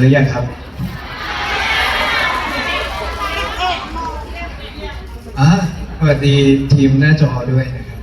หรือยังครับอะสวัสดีทีมหน้าจอด้วยนะครับ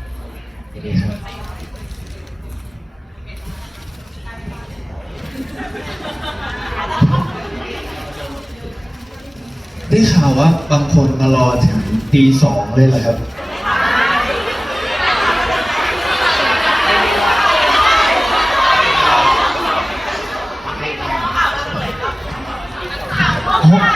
สวัสดีครับ ได้ข่าวว่าบางคนมารอถึงตีสองเลยเหรอครับ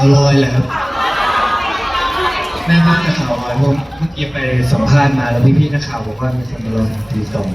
าวลอยแหละครับแม่น่าจะข่าวลอยเพราะเมื่อกี้ไปสัมภาษณ์มาแล้วพี่ๆนักข่าวบอกว่ามีคนมารอถึงตีสอง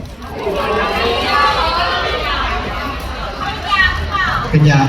เป็นยา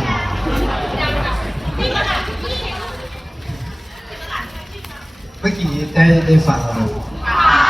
เมื่อกี้ได้ได้ฟังเรา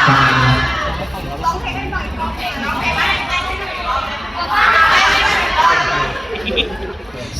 ฟัง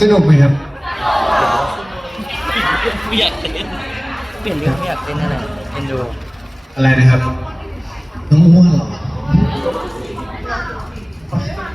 สนุกไหมครับ อยากเต้นเปลี่ยนเรื่องไม่อยากเต้นอะไรเอ็นดูอะไรนะครับ น้องอ้วนเหรอ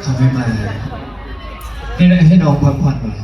เขาไม่มาให้ให้น้องพักผ่อนหน่อย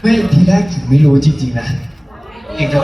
ไม่ทีแรกผมไม่รู้จริง ๆ นะเอกก็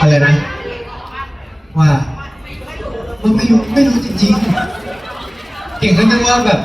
อะไรนะ ว่าไม่รู้ไม่รู้จริงๆเก่งก็นึกว่าแบบ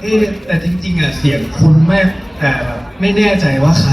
เอ๊ะแต่จริงๆอะเสียงคุ้นมากแต่แบบไม่แน่ใจว่าใคร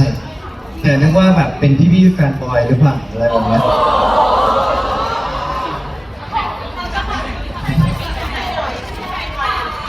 แต่นึกว่าแบบเป็นพี่ๆแฟนบอยหรือเปล่าอะไรแบบเนี้ย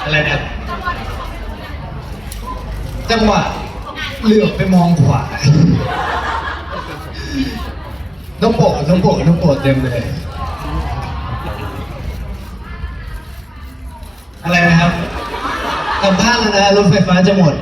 อะไรนะจังหวะเหลือบไปมองขวา น้องโปะน้องโปะน้องโปะเต็มเลย สัมภาษณ์แล้วนะรถไฟฟ้าจะหมด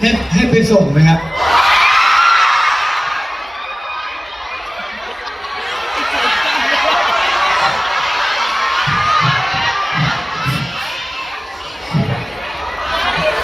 ให้ให้ไปส่งไหมครับ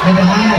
ไม่ได้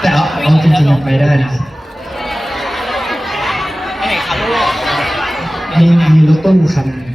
แต่เอาเอาจริงๆไปได้นะไม่ไหนครับลูกมีมีรถตู้คันหนึ่ง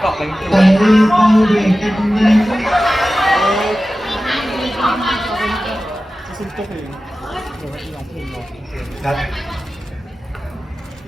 โอ้ กรอกไปไปไปด้วยกันไหมครับ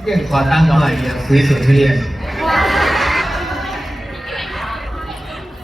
เก่งขอตั้งหน่อยอยากคุยสวนทุเรียน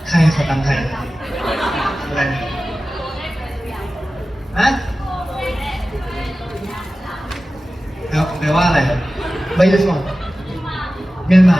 ใครขอตั้งใครอะไรนะฮะแล้วแปลว่าอะไรไม่ได้สอนเมียนมา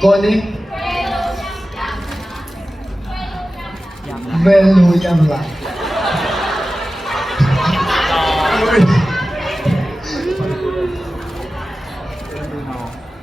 โกนี้เวลูยังไง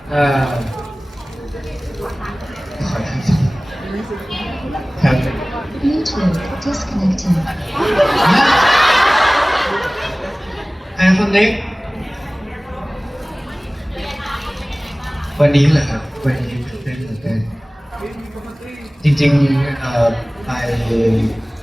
เอ่อขอโทษครับ Bluetooth disconnected. แอร์คอนเน็กวันนี้เหรอครับวันนี้ ตื่นเต้นตื่นเต้นจริงๆเอ่อไป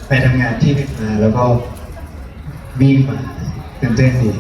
ไปทำงานที่หนึ่งมาแล้วก็วิ่งมาตื่นเต้นดี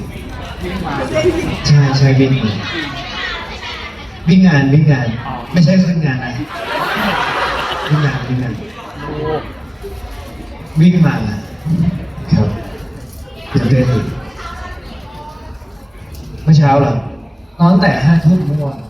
ใช่ใช่วิ่งมาวิ่งงานวิ่งงาน ไม่ใช่ขึ้นงานนะวิ่งงานวิ่งงานวิ่งมาครับตื่นเต้นดีเมื่อเช้าเหรอนอนแต่ห้าทุ่มเมื่อวาน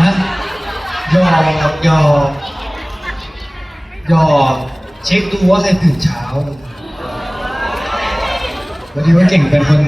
ฮะหยอกหยอกหยอกเช็คดูว่าใครตื่นเช้าพอดีว่าเก่งเป็นคน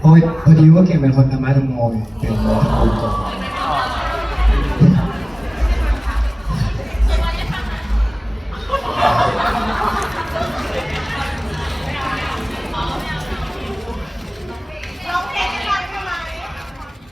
โอ้ยพอดีว่าเก่งเป็นคนธรรมะธรรมโมไงเป็นคนทำบุญก่อน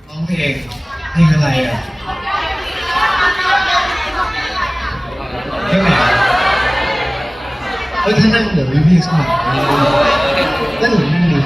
ร้องเพลงเพลงอะไรอะ นั่งเดี๋ยวพี่ๆเข้ามาแล้วหนูนั่งดี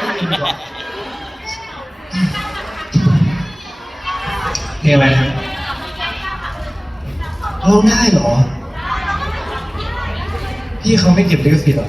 นั่งดีกว่าเพลงอะไรครับร้องได้เหรอ พี่เขาไม่เก็บลิขสิทธิ์หรอ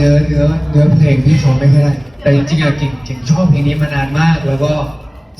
เก่งจำเนื้อเนื้อเนื้อเพลงที่เขาไม่ค่อยได้แต่จริงๆอะเก่งเก่งชอบเพลงนี้มานานมาก แล้วก็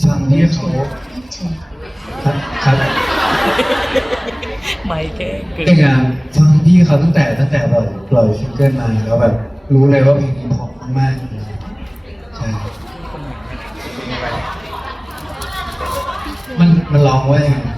ฟังที่เขา Connected. ครับครับไม่แค่เกินเก่งอะฟังพี่เขาตั้งแต่ตั้งแต่ปล่อยปล่อยซิงเกิลมาแล้วแบบรู้เลยว่าเพลงนี้เพราะมากๆเลยใช่มันมันร้องว่ายังไง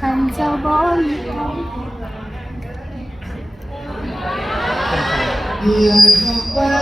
คันเจ้าบอลอย่าบอกว่า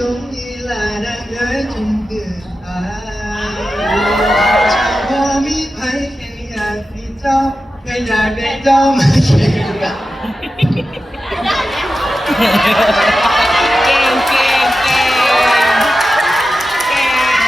ลงนี้ลาดังเดินจนเกินไปจะว่ามีใครแค่อยากมีเจ้าแค่อยากได้เจ้ามาเคียงกัน เก่งเก่งเก่งเก่ง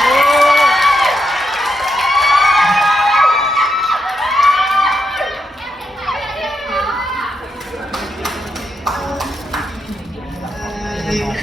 ลูก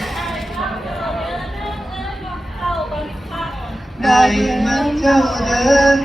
ได้มันเจ้าเดิน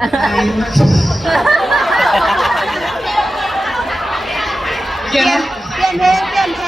ได้มันเปลี่ยนเพลงเปลี่ยนเพล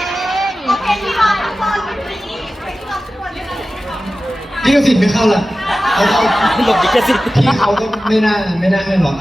งโอเคที่มาทุกคนนี่ก็สิทธิ์ไม่เข้าล่ะเขาเอาหลบดิกสิทธิ์พี่เขาก็ไม่น่าไม่น่าให้หรอก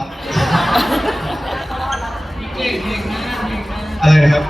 อะไรนะครับ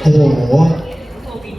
โอ้โห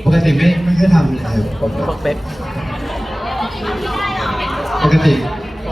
ปก ติไม่ไม่เคยทำเลยครับปกติพวกเป๊ปปกติ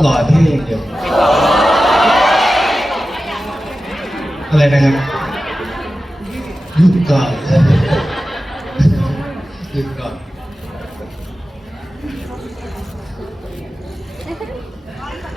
หล่อพี่อย่างเดียวอะไรนะครับหยุดก่อนหยุดก่อน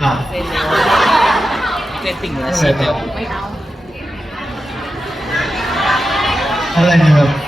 อะเส้นเร็วเส้นติ่งเหนืออะไรสิบต่อไม่เอาอะไรนะครับ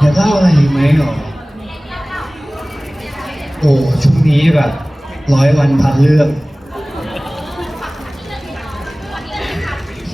อยากเล่าอะไรอีกไหมหรอ โอ้ช่วงนี้แบบร้อยวันพันเรื่อง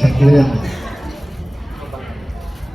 สักเรื่อง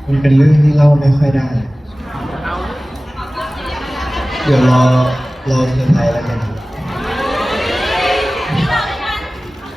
มันเป็นเรื่องที่เล่าไม่ค่อยได้ เดี๋ยวรอรอเซอร์ไพรส์แล้วกัน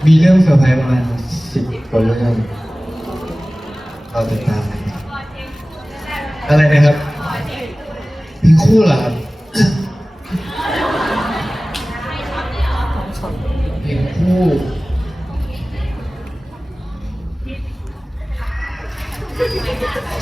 มีเรื่องเซอร์ไพรส์ประมาณสิบกว่าเรื่องเราติดตามนะครับอะไรนะครับ มีคู่เหรอครับเพลงคู่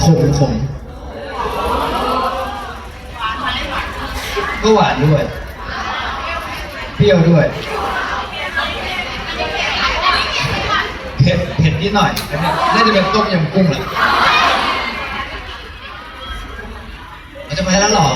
ขมขมก็หวานด้วย เปรี้ยวด้วย เผ็ดเผ็ดนิดหน่อยอันเนี้ยน่าจะเป็นต้มยำกุ้งแหละ เราจะไปแล้วหรอ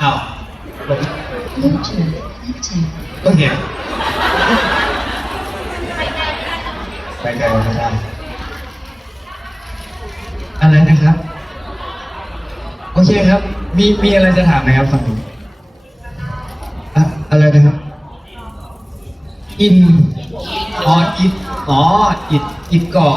อ้าวลง Bluetooth connected. ก็เห็นไปไกลไม่ได้อะไรนะครับ โอเคครับ มีมีอะไรจะถามไหมครับฝั่งนี้อะอะไรนะครับอินอ๋ออิดอ๋ออิดอิดก่อ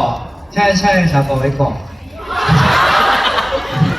ใช่ใช่ครับเอาไว้ก่อ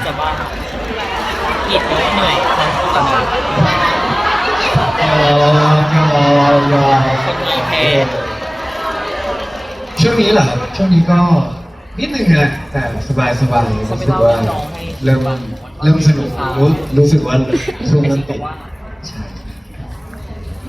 จะบ้า อิดเหนื่อยต่อมายอยอยโอเคช่วงนี้เหรอครับช่วงนี้ก็นิดนึงนะแต่สบายสบายรู้สึกว่าเริ่มเริ่มสนุกรู้รู้สึกว่าช่วงเริ่มติดใช่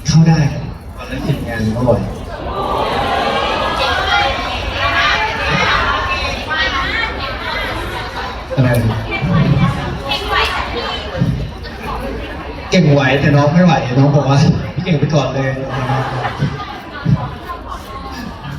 เข้าได้วันแรกติดงานก็บ่อยอะไรนะ ก่งไหวแต่น้องไม่ไหว น้องบอกว่าพี่เก่งไปก่อนเลย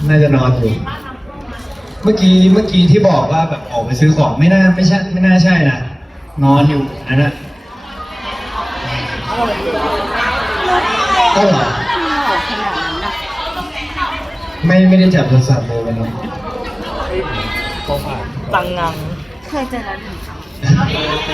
น่าจะนอนอยู่ เมื่อกี้เมื่อกี้ที่บอกว่าแบบออกไปซื้อของไม่น่าไม่ใช่ไม่น่าใช่นะนอนอยู่นั่นนะก็เหรอไม่ไม่ได้จับโทรศัพท์เลยวันนี้ตังงังเคยเจอแล้วหนึ่ง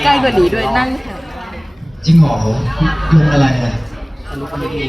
ใกล้กว่านี้ด้วยนั่งแถว จริงเหรอยุงอะไรอะรู้คนดี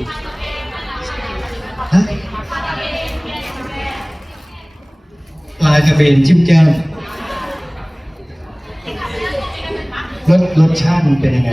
ฮะปลายกระเบนจิ้มแก้มรสรสชาติมันเป็นยังไง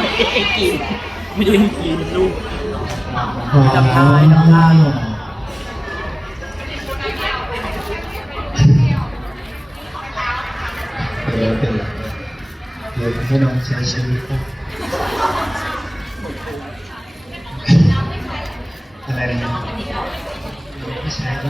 ไม่ได้กินไม่ได้กินลูกอ๋อน้ำลายน้ำลายเดี๋ยวเดี๋ยว เดี๋ยวให้น้องใช้ชีวิตนะอะไรนะไม่ใช่ก็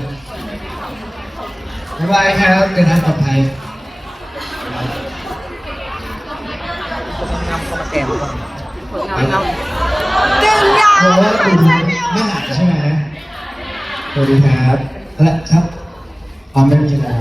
บ๊ายบายครับเดินทางปลอดภัยงำเข้ามาแซมก่อนงามเพราะว่าคุณไม่หายใช่ไหมสวัสดีครับและครับอ๋อไม่มีแล้ว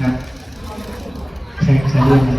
ครับ ใ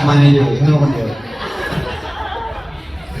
ออกมาอยู่ข้างนอกคนเดียว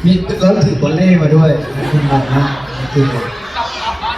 มีแล้วถือบอลเล่มาด้วยคุณมองนะคือ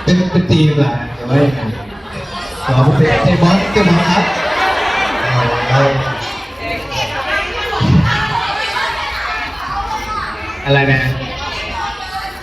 เป็นเป็นทีมเหรอหรือว่ายังไงขอเป็นเตะบอลเตะบอลครับเอาอะไรนะ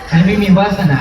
ใครไม่มีวาสนา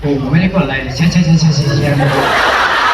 โอ้ผมไม่ได้กดอะไรใช่ใช่ใช่ใช่ใช่ใช่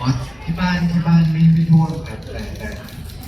อ๋อที่บ้านที่บ้านไม่ไม่ท่วมครับแต่แต่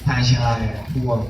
ทางเชียงรายอะท่วม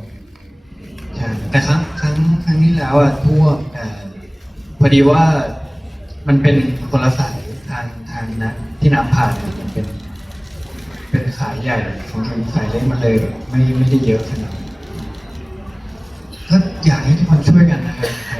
ใช่แต่ครั้งครั้งครั้งที่แล้วอะท่วมแต่พ อดีว่ามันเป็นคนละสายทางทางนะที่น้ำผ่านเนี่ยมันเป็น เป็นขายใหญ่ของทางสายเล็กมาเลยแบบไม่ไม่ได้เยอะขนาดนั้นก็อยากให้ทุกคนช่วยกันนะครับใคร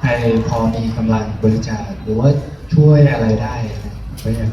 ใครพอมีกำลังบริจาคหรือว่าช่วยอะไรได้นะก็อยาก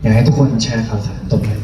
อยากให้ทุกคนแชร์ข่าวสารตรงนี้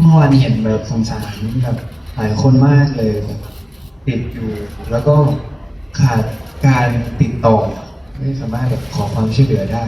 เมื่อวานเห็นแบบสงสารแบบหลายคนมากเลยแบบติดอยู่ แล้วก็ขาด การติดต่อ ไม่สามารถแบบขอความช่วยเหลือได้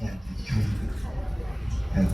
อยากจะช่วยครับ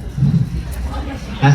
ฮะ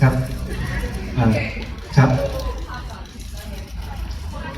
ครับอ่าครับ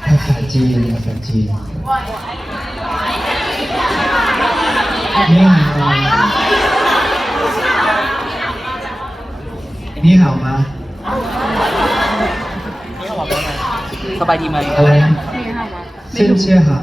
ภาษาจีนภาษาจีนหาวนี่หาวมา นี่เขาบอกว่าไง สบายดีไหมอะไรนะเช่นเชี่ยหะ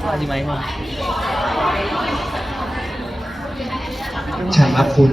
สบายดีไหมมาฉันรักคุณ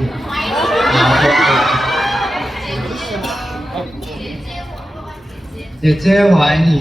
เจเจหวายนี่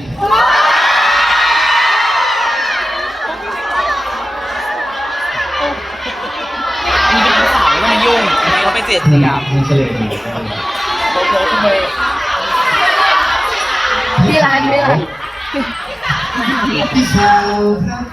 มีเป็นสาวแวมันยุ่งทำไเขาไปเสียดสีอะ มันเฉลย พี่สาวครับ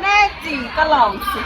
แน่จริงก็ลองสิ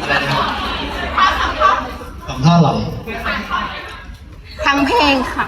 อะไรนะครับสองท่าเหรอทั้งเพลงค่ะ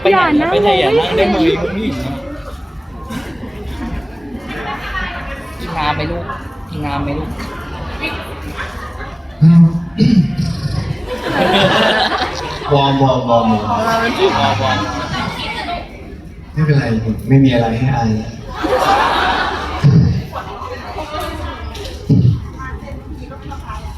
ไปไหนไปไหนอย่านั่งได้ไหมคุณผู้หญิงอะกินน้ำไหมลูกกินน้ำไหมลูก อืมวอร์มวอร์มวอร์มวอร์มบอลบอลไม่เป็นไรไม่มีอะไรให้อาย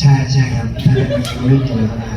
ใช่ใช่ครับใช่ไม่มีอะไรก็ได้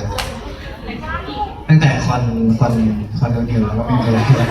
ตั้งแต่คอนคอนคอนโดนิวแล้วก็ไม่มีอะไรให้อาย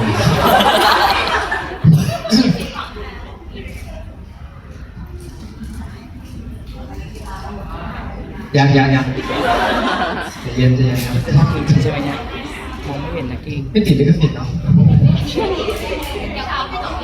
ยังยังยัง เย็นใจเย็นครับใช่ไหมเนี่ยมองไม่เห็นนะกิ้งไม่ติดลิขสิทธิ์เนาะ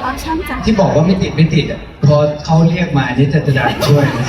รักช่างจังที่บอกว่าไม่ติดไม่ติดอะพอเขาเรียกมานี่จะจะดังช่วยนะ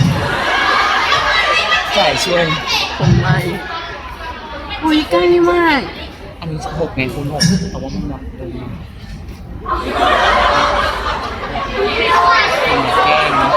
ใช่ชื่อผมไม่อุ้ยใกล้มาก อันนี้หกไงคูณหกแต่ว่ามันแบบตรงนี้แกล้งนะ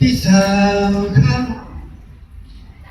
พี่สาวครับ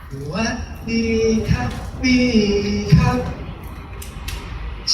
สวัสดีครับพี่ครับ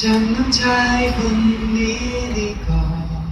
จำน้องชายคนนี้ได้ก่อน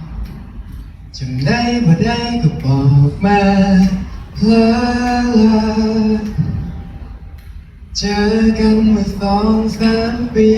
จำได้บ่ได้ก็บอกมาเพลอเจอกันเมื่อสองสามปี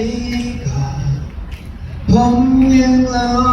ก่อนผมยังหลอ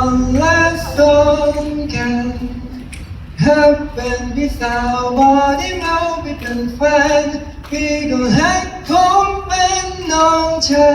เป็นพี่สาวบอกได้เราไปเป็นแฟนพี่ก็ให้ผมเป็นน้องชา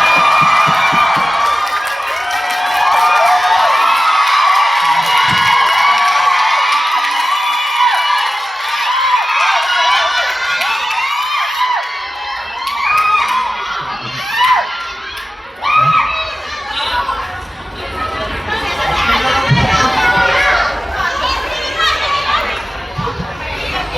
ย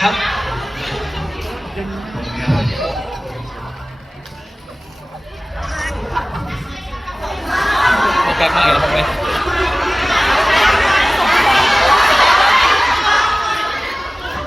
ครับผมครับแกล้งมาอีกแล้วทำไม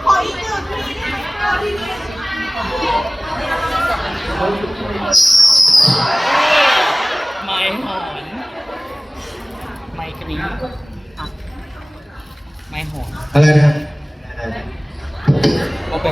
ขออีกหนึ่งทีนะทีนี้ไม่หอนไม่กรี๊ดอะไม่หอนอะไรนะครับโอ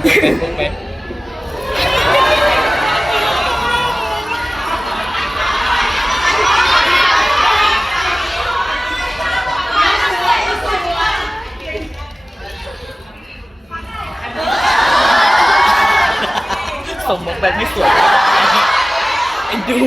เคโอเคโอเคส่งมุกแบบไม่สวยเอ็นดู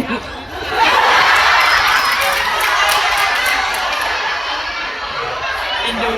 เอ็นดู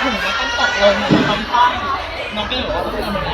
ถึงมันต้องตกลงมันต้อง น้องก็เลยบอกว่าต้องทำอะไร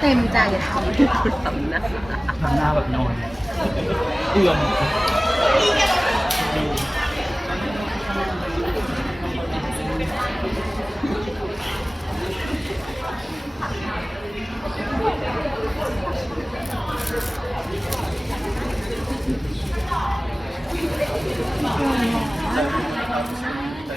เต็มใจทำทุกคนทำนะ ทำหน้าแบบนอนเอื่อม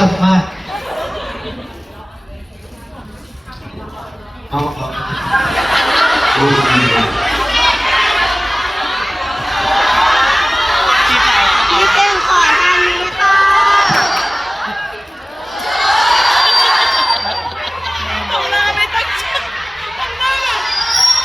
ชอบมาเอาเอาดูดี ที่ไป พี่เก่งขอทางนี้ค่ะของเราไม่ต้องของเราแบบ เลย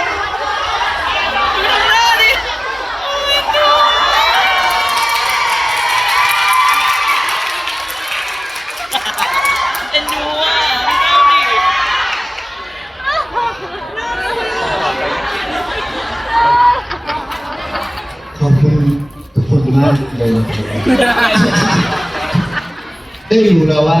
ได้รู้แล้วว่า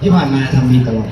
ที่ผ่านมาทำดีตลอด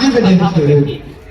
นี่ประเด็นคือ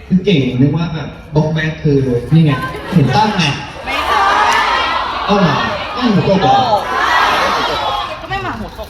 คือ เก่งนึกว่าแบบบล็อกแบ็คคือนี่ไงเห็นตั้งไงไม่ใช่เอ้ามาตั้งหัวโตก่อนก็ไม่หมาหัวตก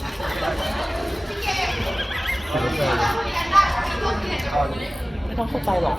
ไม่ต้องเข้าใจหรอก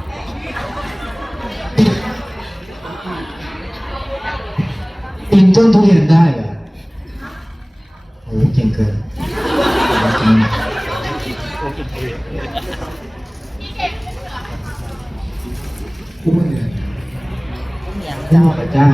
ปีนต้นทุเรียนได้เหรอโอ้โหเก่งเกินจริงพูดเลย เนี่ยไม่เหมาะกับจ้าง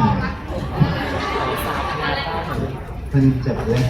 มันจับแรก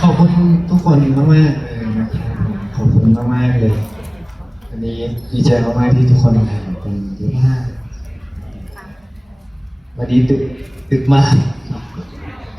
ขอบคุณทุกคนมากๆเลยนะครับขอบคุณมากๆเลยวันนี้ดีใจมากๆที่ทุกคนมาเป็นดีมากวันนี้ตึกตึกมาก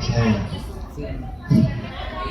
ใช่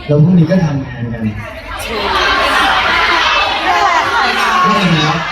แล้วพรุ่งนี้ก็ทำงานกันไม่ทำแล้ว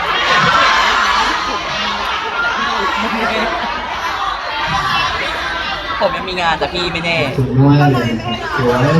ผมยังมีงานแต่พี่ไม่แน่ขอบคุณมากเลยนะครับเดี๋ยวไว้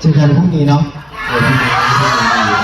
เจอกันพรุ่งนี้เนาะเดี๋ยวพรุ่งนี้เจอกันอีก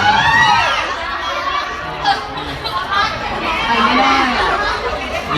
ไปไม่ได้อะ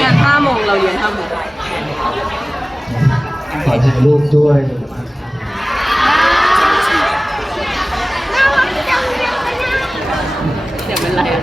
งานห้าโมงเราเรียนห้าโมงขอถ่ายรูปด้วยเดี๋ยวเป็นไรอะ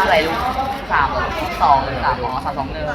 อะไรลูกสามสองสามอ๋อสามสองหนึ่ง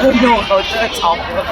คุณโนเขาเจอช็อปเลย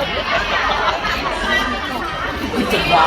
จุดว้า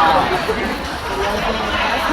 ว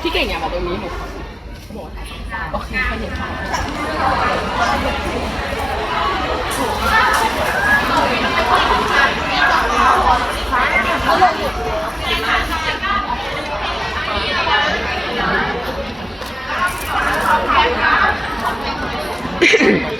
พี่เก่งอย่ามาตรงนี้หนูเขาบอกว่าถ่ายสองสามโอเคเขาเห็นถ่าย ตรง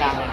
กลางเลย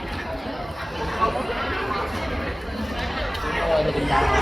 เออจะเป็นยาว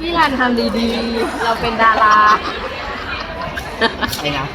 พี่รัน ทำดีๆ เราเป็นดารา อะไรนะ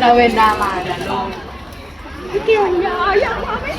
เราเป็นดารานะลูกพี่เก่งอย่าอย่ามาไม่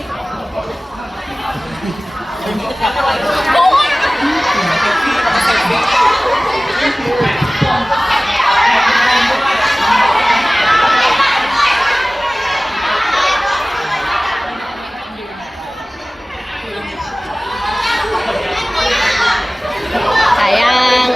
ถ่ายยัง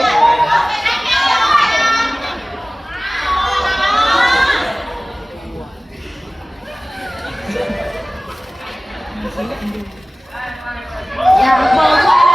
อยากบอกว่า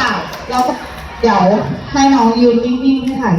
ค่ะ เราก็เดี๋ยวให้น้องยืนนิ่งๆให้ถ่าย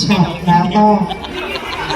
รูปสามช็อตแล้วก็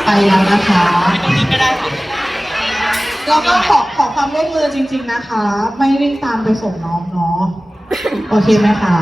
ไปแล้วนะคะ ก็ได้ค่ะแล้วก็ขอขอความร่วมมือจริง ๆนะคะ ไม่วิ่งตามไปส่งน้องเนาะโอเคไหมคะ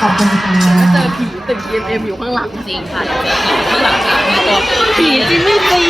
ขอบคุณค่ะเจอผีตึก EMM อยู่ข้างหลังจริงค่ะเดี๋ยวเจอผีข้างหลังจริงมีตัวผีจิมมี่จี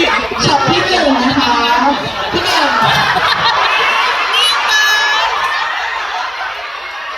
ช็อตที่หนึ่งนะคะพี่เก่ง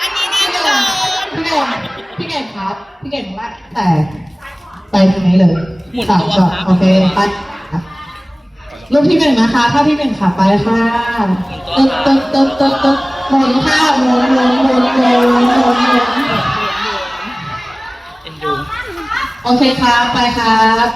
อันนี้นี่พี่เลเก่งยพี่เก่งพี่เก่งครับ พี่เก่งว่าแต่ ไปตรงนี้เลยหมุนสามตัวช็อตครับโอเคไปรูปที่หนึ่งนะคะถ้าที่หนึ่งค่ะไปค่ะตึ๊บตึ๊บตึ๊บตึ๊บตึ๊บหมุนค่ะหมุนหมุนหมุนหมุนหมุนหมุนเอ็นดูโอเคครับไปครับ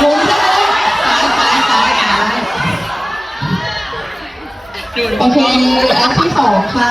หมุนไปเลยซ้ายซ้ายซ้ายซ้ายดูโอเคอันที่สองค่ะ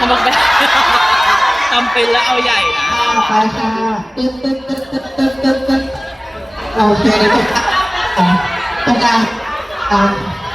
ทำแบบทำเป็นแล้วเอาใหญ่นะอ่าไปค่ะตึ๊ดตึ๊ดตึ๊ดตึ๊ดตึ๊ดตึ๊ดตึ๊ดโอเคตรงกลางตรงกลางอ่า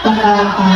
ตรงกลางค่ะ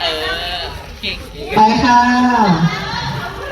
เออเก่งเก่งไปค่ะ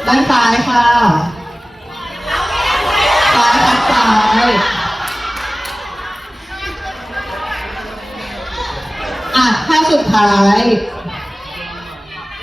ด้านซ้ายค่ะซ้ายค่ะซ้ายอะท่าสุดท้าย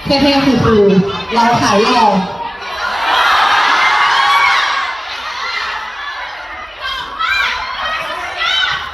เท่ๆคือๆเราขายหล่อ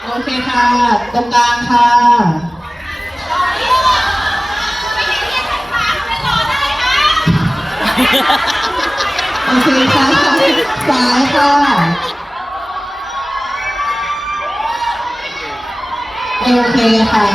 โอเคค่ะ ตรงกลางค่ะโอเคค่ะซ้ายค่ะโอเคค่ะ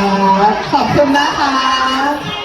ขอบคุณนะคะ